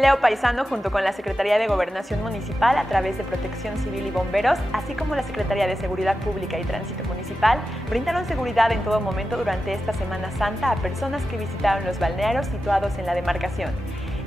Leo Paisano, junto con la Secretaría de Gobernación Municipal a través de Protección Civil y Bomberos, así como la Secretaría de Seguridad Pública y Tránsito Municipal, brindaron seguridad en todo momento durante esta Semana Santa a personas que visitaron los balnearios situados en la demarcación.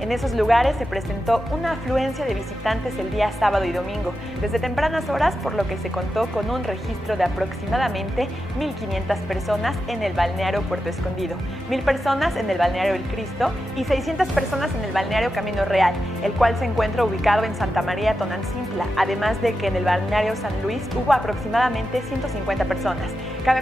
En esos lugares se presentó una afluencia de visitantes el día sábado y domingo, desde tempranas horas, por lo que se contó con un registro de aproximadamente 1.500 personas en el balneario Puerto Escondido, 1.000 personas en el balneario El Cristo y 600 personas en el balneario Camino Real, el cual se encuentra ubicado en Santa María Tonancintla, además de que en el balneario San Luis hubo aproximadamente 150 personas. Cabe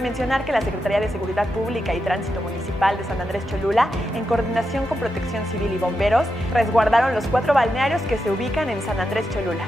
mencionar que la Secretaría de Seguridad Pública y Tránsito Municipal de San Andrés Cholula, en coordinación con Protección Civil y Bomberos, resguardaron los cuatro balnearios que se ubican en San Andrés Cholula.